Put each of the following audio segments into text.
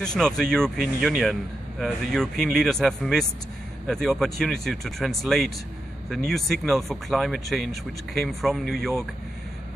decision of the European Union, uh, the European leaders have missed uh, the opportunity to translate the new signal for climate change, which came from New York,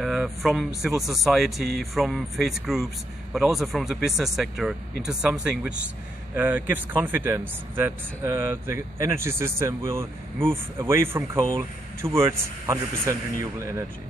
uh, from civil society, from faith groups, but also from the business sector, into something which uh, gives confidence that uh, the energy system will move away from coal towards 100% renewable energy.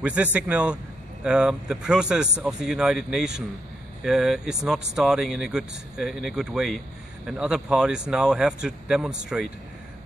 With this signal, um, the process of the United Nations uh, is not starting in a good uh, in a good way, and other parties now have to demonstrate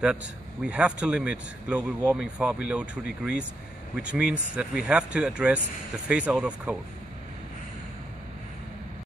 that we have to limit global warming far below two degrees, which means that we have to address the phase out of coal.